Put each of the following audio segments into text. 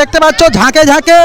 দেখতে পাচ্ছ ঝাঁকে ঝাঁকে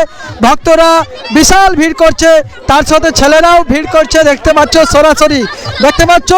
ভক্তরা বিশাল ভিড় করছে। তার সাথে ছেলেরাও ভিড় করছে দেখতে পাচ্ছ সরাসরি। দেখতে পাচ্ছ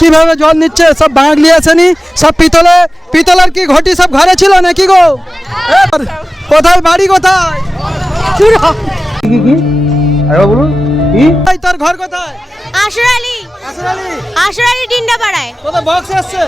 কীভাবে জল নিচ্ছে সব বাঙালি আসেনি সব পিতলে পিতলের কি ঘটি সব ঘরে ছিল নাকি গো? কোথায় বাড়ি কোথায়? এই তোর ঘর কোথায়? আসর আলী। আসরালি আসর আলী ডিন্ডা পাড়ায় কোথায় বক্স আসছে?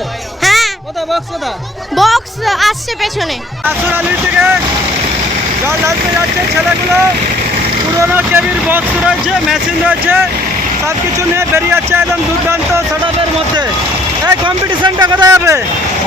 হ্যাঁ। কোথায় বক্স কোথায়? বক্স আসছে পেছনে। আসরালি থেকে জল ঢালতে যাচ্ছে ছেলেগুলো। পুরোনো কেবির বক্স রয়েছে মেশিন রয়েছে সব কিছু নিয়ে বেরিয়ে যাচ্ছে একদম দুর্দান্ত সেটআপের মধ্যে। এই কম্পিটিশনটা কোথায় হবে?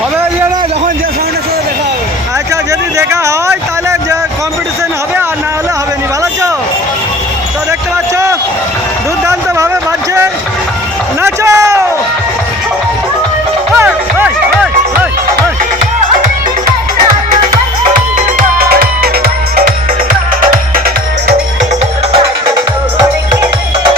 হবে না যখন যে সামনে সাথে দেখা হবে। আচ্ছা যদি দেখা হয় তাহলে যে কম্পিটিশন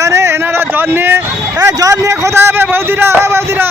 এখানে এনারা জল নিয়ে, এ, জল নিয়ে কোথায় হবে বৌদিরা? ও বৌদিরা!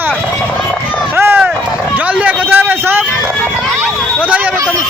জল নিয়ে কোথায় হবে সব? কোথায় যাবে তুমি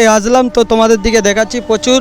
এই আসলাম তো তোমাদের দিকে দেখাচ্ছি প্রচুর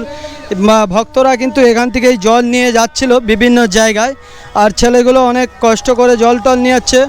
ভক্তরা কিন্তু এখান থেকেই জল নিয়ে যাচ্ছিল বিভিন্ন জায়গায়। আর ছেলেগুলো অনেক কষ্ট করে জল টল নিয়ে যাচ্ছে।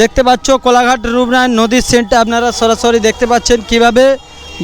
দেখতে পাচ্ছ, কোলাঘাট রূপনারায়ণ নদীর সেন্টে আপনারা সরাসরি দেখতে পাচ্ছেন কীভাবে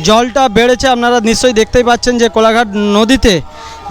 জলটা বেড়েছে। আপনারা নিশ্চয়ই দেখতেই পাচ্ছেন যে কোলাঘাট নদীতে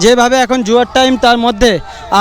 যেভাবে এখন জুয়ার টাইম তার মধ্যে।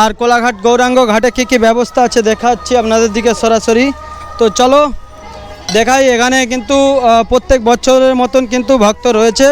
আর কোলাঘাট গৌরাঙ্গ ঘাটে কী কী ব্যবস্থা আছে দেখাচ্ছি আপনাদের দিকে সরাসরি। তো চলো, দেখাই, এখানে কিন্তু প্রত্যেক বছরের মতন কিন্তু ভক্ত রয়েছে।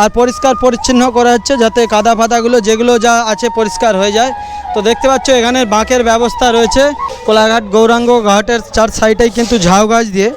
আর পরিষ্কার পরিচ্ছন্ন করা হচ্ছে যাতে কাদা ফাদাগুলো যেগুলো যা আছে পরিষ্কার হয়ে যায়। তো দেখতে পাচ্ছ, এখানে বাঁকের ব্যবস্থা রয়েছে। কোলাঘাট গৌরাঙ্গ ঘাটের চার সাইডেই কিন্তু ঝাউ গাছ দিয়ে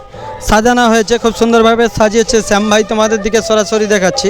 সাজানো হয়েছে। খুব সুন্দরভাবে সাজিয়েছে। শ্যাম ভাই তোমাদের দিকে সরাসরি দেখাচ্ছি।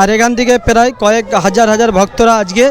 আর এখান থেকে প্রায় কয়েক হাজার হাজার ভক্তরা আজকে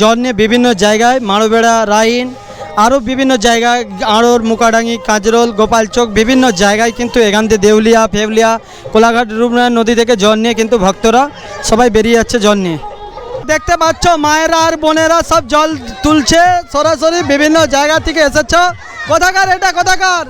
জল নিয়ে বিভিন্ন জায়গায়, মাড়োবেড়া, রাইন, আরও বিভিন্ন জায়গায়, আড়র, মুকাডাঙ্গি কাজরোল গোপালচক বিভিন্ন জায়গায় কিন্তু এখান থেকে দেউলিয়া, ফেউলিয়া, কোলাঘাট রূপনারায়ণ নদী থেকে জল নিয়ে কিন্তু ভক্তরা সবাই বেরিয়ে যাচ্ছে জল নিয়ে। দেখতে পাচ্ছ, মায়েরা আর বোনেরা সব জল তুলছে। সরাসরি বিভিন্ন জায়গা থেকে এসেছ। কোথাকার এটা? কোথাকার?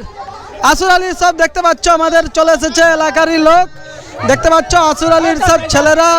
আসুর আলীর সব দেখতে পাচ্ছ, আমাদের চলে এসেছে এলাকারই লোক। দেখতে পাচ্ছ, আসুর আলীর সব ছেলেরা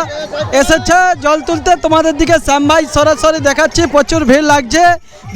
এসেছে। জল তুলতে তোমাদের দিকে শ্যাম ভাই সরাসরি দেখাচ্ছি, প্রচুর ভিড় লাগছে।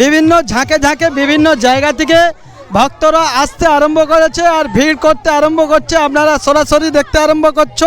বিভিন্ন ঝাঁকে ঝাঁকে বিভিন্ন জায়গা থেকে ভক্তরা আসতে আরম্ভ করেছে আর ভিড় করতে আরম্ভ করছে। আপনারা সরাসরি দেখতে আরম্ভ করছ।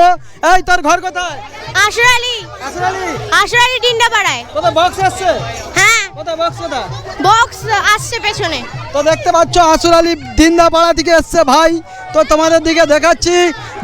এই, তোর ঘর কোথায়? আসর আলী আসুর আলী? আসর আলী ডিন্ডা পাড়ায়। কোথায় বক্স আসছে? হ্যাঁ। কোথায় বক্স কোথায়? বক্স আসছে পেছনে। তো দেখতে পাচ্ছ আসুর আলী দিন্দাপাড়া থেকে এসছে ভাই। তো তোমাদের দিকে দেখাচ্ছি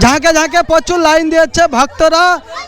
ঝাঁকে ঝাঁকে প্রচুর লাইন দিয়েছে ভক্তরা।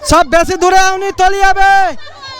সব বেশি দূরে আউনি তলি যাবে।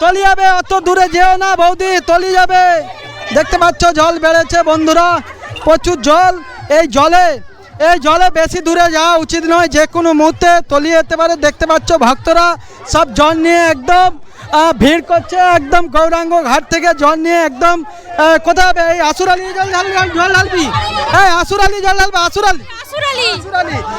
তলি যাবে অত দূরে যেও না বৌদি তলি যাবে। দেখতে পাচ্ছ জল বেড়েছে বন্ধুরা প্রচুর জল। এই জলে এই জলে বেশি দূরে যাওয়া উচিত নয় যে কোনো মুহূর্তে তলিয়ে যেতে পারে। দেখতে পাচ্ছ ভক্তরা সব জল নিয়ে একদম ভিড় করছে একদম গৌরাঙ্গ ঘাট থেকে জল নিয়ে একদম কোথায়? এই আসুর আলী জল জল ঢালবি। এই আসুর আলী জল ঢালবে আসুর আলী।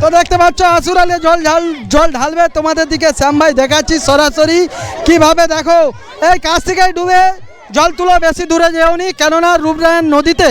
তো দেখতে পাচ্ছ আসুর আলী জল ঢাল জল ঢালবে। তোমাদের দিকে শ্যাম ভাই দেখাচ্ছি সরাসরি। কীভাবে দেখো? এই কাছ থেকে ডুবে জল তুলো বেশি দূরে যেওনি কেননা রূপরায়ণ নদীতে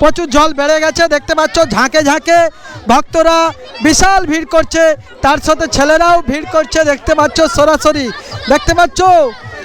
প্রচুর জল বেড়ে গেছে দেখতে পাচ্ছ ঝাঁকে ঝাঁকে ভক্তরা বিশাল ভিড় করছে। তার সাথে ছেলেরাও ভিড় করছে দেখতে পাচ্ছ সরাসরি। দেখতে পাচ্ছ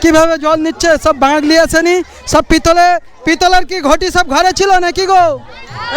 কীভাবে জল নিচ্ছে সব বাঙালি আসেনি সব পিতলে পিতলের কি ঘটি সব ঘরে ছিল নাকি গো?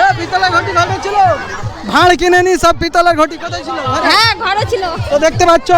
এ পিতলের ঘটি ঘরে ছিল। ভাঁড় কিনে নি সব পিতলের ঘটি কোথায় ছিল? হ্যাঁ ঘরে ছিল। তো দেখতে পাচ্ছ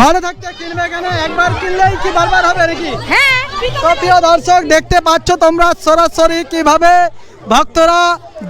ঘরে থাকতে কিনবে কেন? একবার কিনলেই কি বারবার হবে নাকি? হ্যাঁ। প্রিয় দর্শক, দেখতে পাচ্ছ তোমরা সরাসরি কীভাবে ভক্তরা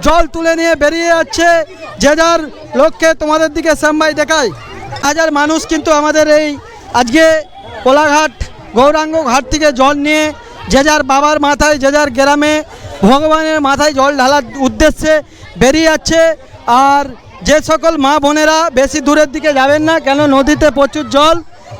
জল তুলে নিয়ে বেরিয়ে যাচ্ছে। যে যার লোককে তোমাদের দিকে শ্যামভাই দেখায় হাজার মানুষ কিন্তু আমাদের এই আজকে কোলাঘাট, গৌরাঙ্গ ঘাট থেকে জল নিয়ে যে যার বাবার মাথায়, যে যার গ্রামে ভগবানের মাথায় জল ঢালার উদ্দেশ্যে বেরিয়ে যাচ্ছে। আর যে সকল মা বোনেরা বেশি দূরের দিকে যাবেন না, কেন নদীতে প্রচুর জল,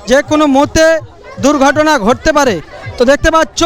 যে কোনো মুহূর্তে দুর্ঘটনা ঘটতে পারে। তো দেখতে পাচ্ছ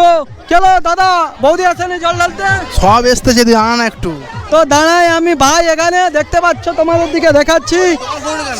কেন দাদা বৌদি আসেনি জল ঢালতে? সব এসতে যদি আন একটু। তো দাঁড়াই আমি ভাই এখানে দেখতে পাচ্ছ তোমাদের দিকে দেখাচ্ছি।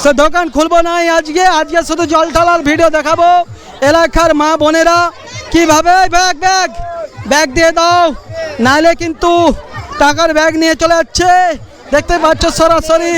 সে দোকান খুলবো নাই আজকে আজকে শুধু জল ঢালার ভিডিও দেখাবো। এলাকার মা বোনেরা কীভাবে? ব্যাগ ব্যাগ ব্যাগ দিয়ে দাও। নাহলে কিন্তু টাকার ব্যাগ নিয়ে চলে যাচ্ছে। দেখতে পাচ্ছ সরাসরি।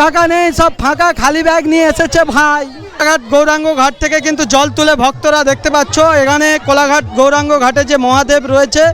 টাকা নেই সব ফাঁকা খালি ব্যাগ নিয়ে এসেছে ভাই। কোলাঘাট গৌরাঙ্গ ঘাট থেকে কিন্তু জল তুলে ভক্তরা দেখতে পাচ্ছ। এখানে কোলাঘাট গৌরাঙ্গ ঘাটে যে মহাদেব রয়েছে,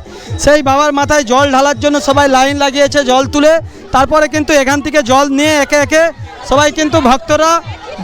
সেই বাবার মাথায় জল ঢালার জন্য সবাই লাইন লাগিয়েছে জল তুলে। তারপরে কিন্তু এখান থেকে জল নিয়ে একে একে সবাই কিন্তু ভক্তরা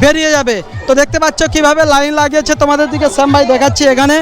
বেরিয়ে যাবে। তো দেখতে পাচ্ছ কীভাবে লাইন লাগিয়েছে তোমাদের দিকে শ্যাম ভাই দেখাচ্ছি এখানে।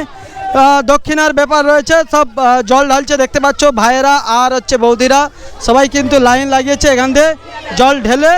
দক্ষিণার ব্যাপার রয়েছে, সব জল ঢালছে, দেখতে পাচ্ছ ভাইয়েরা আর হচ্ছে বৌদিরা। সবাই কিন্তু লাইন লাগিয়েছে এখান দিয়ে জল ঢেলে।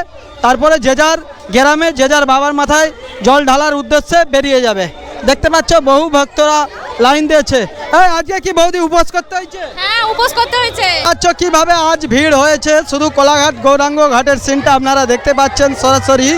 তারপরে যে যার গ্রামে, যে যার বাবার মাথায় জল ঢালার উদ্দেশ্যে বেরিয়ে যাবে। দেখতে পাচ্ছ বহু ভক্তরা লাইন দিয়েছে। এই আজকে কি বৌদি উপোস করতে হয়েছে? হ্যাঁ উপোস করতে হয়েছে। আচ্ছা কীভাবে আজ ভিড় হয়েছে? শুধু কোলাঘাট গৌরাঙ্গ ঘাটের সিনটা আপনারা দেখতে পাচ্ছেন সরাসরি।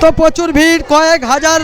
তো প্রচুর ভিড় কয়েক হাজার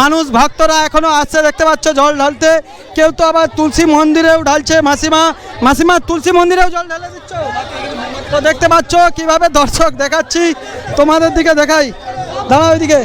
মানুষ ভক্তরা এখনও আসছে। দেখতে পাচ্ছ জল ঢালতে। কেউ তো আবার তুলসী মন্দিরেও ঢালছে মাসিমা। মাসিমা তুলসী মন্দিরেও জল ঢালে দিচ্ছ? তো দেখতে পাচ্ছ কীভাবে দর্শক দেখাচ্ছি। তোমাদের দিকে দেখাই। দাঁড়া ওইদিকে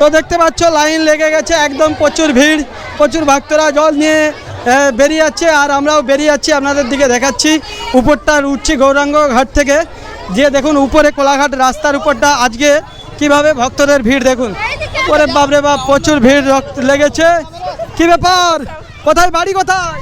তো দেখতে পাচ্ছ, লাইন লেগে গেছে, একদম প্রচুর ভিড়, প্রচুর ভক্তরা জল নিয়ে বেরিয়ে যাচ্ছে, আর আমরাও বেরিয়ে যাচ্ছি, আপনাদের দিকে দেখাচ্ছি। উপরটা উঠছি গৌরাঙ্গ ঘাট থেকে। যে দেখুন, উপরে কোলাঘাট রাস্তার উপরটা, আজকে কীভাবে ভক্তদের ভিড় দেখুন। ওরে বাপরে বাপ, প্রচুর ভিড় লেগেছে। কি ব্যাপার? কোথায়, বাড়ি কোথায়?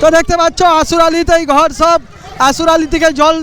তো দেখতে পাচ্ছ আসুর আলিতেই ঘর সব আসুর আলি থেকে জল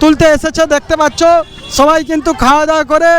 তুলতে এসেছে দেখতে পাচ্ছ। সবাই কিন্তু খাওয়া দাওয়া করে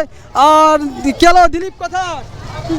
আর কেলো দিলীপ কোথায়?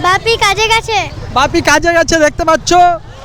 বাপি কাজে গেছে। বাপি কাজে গেছে দেখতে পাচ্ছ।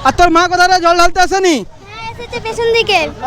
আর তোর মা কোথায়? জল ঢালতে আসেনি? হ্যাঁ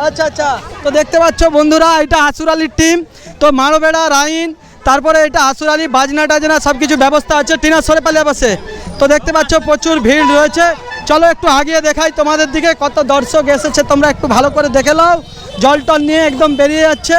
আচ্ছা আচ্ছা। তো দেখতে পাচ্ছ বন্ধুরা এটা আসুর আলীর টিম তো মারোবেড়া রাইন তারপরে এটা আসুর আলী বাজনা টাজনা সব কিছু ব্যবস্থা আছে টিনা সরে পালে বসে। তো দেখতে পাচ্ছ প্রচুর ভিড় রয়েছে। চলো একটু আগিয়ে দেখাই তোমাদের দিকে কত দর্শক এসেছে তোমরা একটু ভালো করে দেখে নাও। জল টল নিয়ে একদম বেরিয়ে যাচ্ছে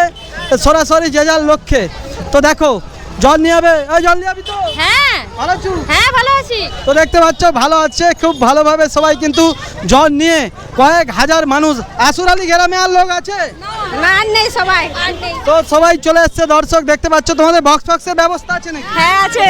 সরাসরি যে যার লক্ষ্যে। তো দেখো জল নিয়ে যাবে ওই জল নিয়ে তো? হ্যাঁ। ভালো আছো? হ্যাঁ ভালো আছি। তো দেখতে পাচ্ছ ভালো আছে খুব ভালোভাবে সবাই কিন্তু জল নিয়ে কয়েক হাজার মানুষ। আসুর আলী গ্রামে আর লোক আছে? না নেই সবাই। তো সবাই চলে এসছে দর্শক দেখতে পাচ্ছ তোমাদের বক্স বক্সের ব্যবস্থা আছে নাকি? হ্যাঁ আছে।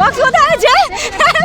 বক্স কোথায় আছে?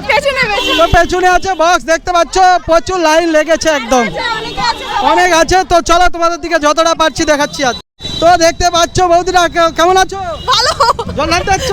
পেছনে পেছনে। পেছনে আছে বক্স দেখতে পাচ্ছ? প্রচুর লাইন লেগেছে একদম। অনেক আছে তো চলো তোমাদের দিকে যতটা পারছি দেখাচ্ছি আজ। তো দেখতে পাচ্ছ বৌদিরা কেমন আছো? ভালো। জল ঢালতে যাচ্ছ?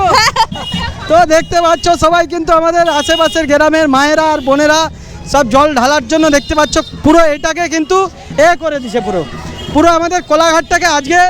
তো দেখতে পাচ্ছ সবাই কিন্তু আমাদের আশেপাশের গ্রামের মায়েরা আর বোনেরা সব জল ঢালার জন্য দেখতে পাচ্ছ। পুরো এটাকে কিন্তু এ করে দিছে পুরো। পুরো আমাদের কোলাঘাটটাকে আজকে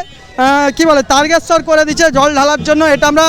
কি বলে, তারকেশ্বর করে দিচ্ছে জল ঢালার জন্য। এটা আমরা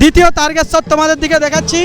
দ্বিতীয় তারকেশ্বর তোমাদের দিকে দেখাচ্ছি।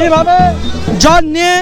কীভাবে জল নিয়ে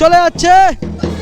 চলে যাচ্ছে?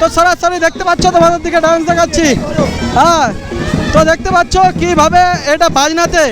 তো সরাসরি দেখতে পাচ্ছ তোমাদের দিকে ডান্স দেখাচ্ছি। হ্যাঁ তো দেখতে পাচ্ছ কীভাবে এটা বাজনাতে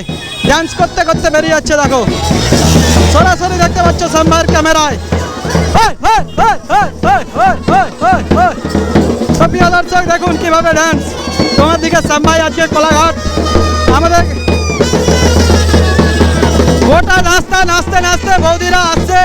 ডান্স করতে করতে বেরিয়ে যাচ্ছে, দেখো। সরাসরি দেখতে পাচ্ছ সাম্বার ক্যামেরায়। প্রিয় দর্শক দেখুন কীভাবে ডান্স তোমার দিকে সাম্বাই আজকে কোলাঘাট আমাদের গোটা রাস্তা নাচতে নাচতে বৌদিরা আসছে।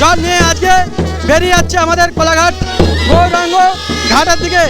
জল নিয়ে আজকে বেরিয়ে যাচ্ছে আমাদের কোলাঘাট। গৌরাঙ্গ ঘাটের দিকে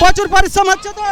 প্রচুর পরিশ্রম হচ্ছে তো।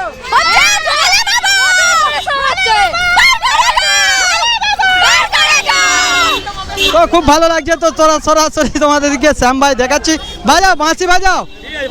তো খুব ভালো লাগছে তো তোরা সরাসরি দিকে শ্যাম ভাই দেখাচ্ছি। বাজাও বাঁশি বাজাও।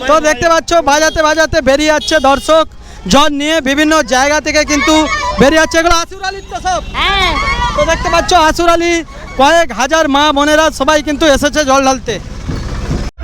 তো দেখতে পাচ্ছ বাজাতে বাজাতে বেরিয়ে যাচ্ছে দর্শক। জল নিয়ে বিভিন্ন জায়গা থেকে কিন্তু বেরিয়ে যাচ্ছে। এগুলো আসুর আলীর তো সব। হ্যাঁ। তো দেখতে পাচ্ছ আসুর আলী কয়েক হাজার মা বোনেরা সবাই কিন্তু এসেছে জল ঢালতে।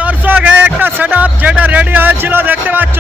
দর্শক এই একটা সেট আপ যেটা রেডি হয়েছিল দেখতে পাচ্ছ?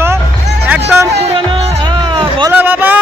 একদম পুরনো বলো বাবা।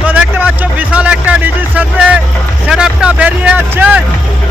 তো দেখতে পাচ্ছ বিশাল একটা ডিজির সাথে সেট আপটা বেরিয়ে যাচ্ছে।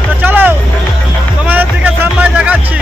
তো চলো তোমাদের দিকে সামনে দেখাচ্ছি।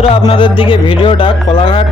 বন্ধুরা, আপনাদের দিকে ভিডিওটা কোলাঘাট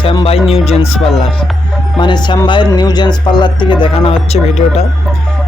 শ্যাম ভাই নিউ জেন্টস পার্লার। মানে শ্যাম ভাইয়ের নিউ জেন্টস পার্লার থেকে দেখানো হচ্ছে ভিডিওটা।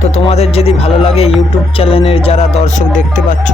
তো তোমাদের যদি ভালো লাগে ইউটিউব চ্যানেলের যারা দর্শক দেখতে পাচ্ছ,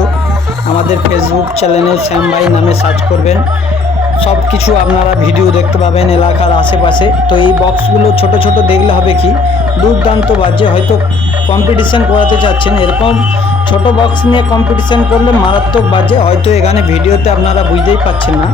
আমাদের ফেসবুক চ্যানেলে শ্যাম ভাই নামে সার্চ করবেন। সব কিছু আপনারা ভিডিও দেখতে পাবেন এলাকার আশেপাশে। তো এই বক্সগুলো ছোট ছোট দেখলে হবে কি, দুর্দান্ত বাজে। হয়তো কম্পিটিশান করাতে চাচ্ছেন, এরকম ছোট বক্স নিয়ে কম্পিটিশান করলে মারাত্মক বাজে। হয়তো এখানে ভিডিওতে আপনারা বুঝতেই পাচ্ছেন না।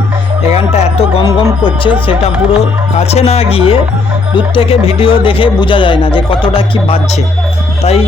এখানটা এত গম গম করছে সেটা পুরো কাছে না গিয়ে দূর থেকে ভিডিও দেখে বোঝা যায় না যে কতটা কি বাজছে। তাই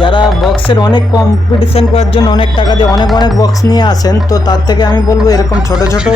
যারা বক্সের অনেক কম্পিটিশান করার জন্য অনেক টাকা দিয়ে অনেক অনেক বক্স নিয়ে আসেন তো তার থেকে আমি বলব এরকম ছোট ছোট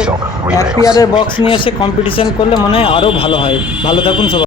এক পেয়ারের বক্স নিয়ে এসে কম্পিটিশান করলে মনে হয় আরও ভালো হয়। ভালো থাকুন সবাই।